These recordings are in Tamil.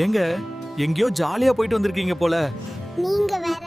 ஏங்க எங்கேயோ ஜாலியா போயிட்டு வந்திருக்கீங்க போல. நீங்க வேற?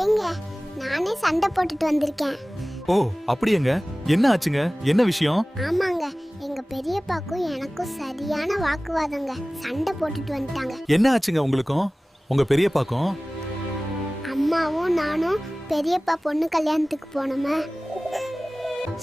ஏங்க நானே சண்டை போட்டுட்டு வந்திருக்கேன். ஓ அப்படியேங்க. என்ன ஆச்சுங்க? என்ன விஷயம்? ஆமாங்க எங்க பெரியப்பாக்கும் எனக்கும் சரியான வாக்குவாதங்க. சண்டை போட்டுட்டு வந்துட்டாங்க. என்ன ஆச்சுங்க உங்களுக்கும்? உங்க பெரியப்பாக்கும்? அம்மாவும் நானும் பெரியப்பா பொண்ணு கல்யாணத்துக்கு போனோமே.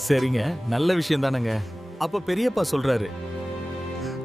சரிங்க நல்ல விஷயம் தானேங்க. அப்ப பெரியப்பா சொல்றாரு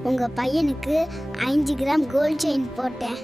உங்க பையனுக்கு அஞ்சு கிராம் கோல்ட் செயின் போட்டேன்.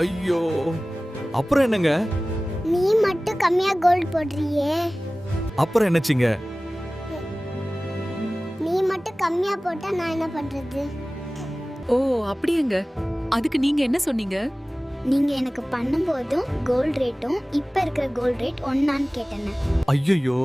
ஐயோ அப்புறம் என்னங்க? நீ மட்டும் கம்மியா கோல்டு போடுறியே. அப்புறம் என்னச்சுங்க? நீ மட்டும் கம்மியா போட்டா நான் என்ன பண்றது? ஓ அப்படியேங்க. அதுக்கு நீங்க என்ன சொன்னீங்க? நீங்க எனக்கு பண்ணும்போதும் கோல்ட் ரேட்டும் இப்ப இருக்கிற கோல்ட் ரேட் ஒன்னான்னு கேட்டேன் ஐயோ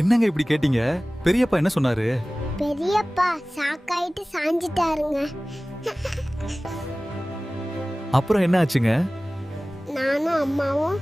என்னங்க இப்படி கேட்டீங்க? பெரியப்பா என்ன சொன்னாரு? பெரியப்பா சாக்காயிட்டு சாஞ்சிட்டாருங்க. அப்புறம் என்ன ஆச்சுங்க நானும் அம்மாவும்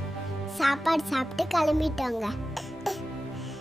சாப்பாடு சாப்பிட்டு கிளம்பிட்டோங்க.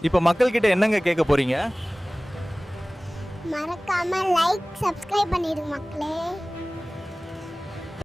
இப்ப மக்கள் கிட்ட என்னங்க கேட்க போறீங்க? மறக்காம லைக் சப்ஸ்கிரைப் பண்ணிடுங்க மக்களே.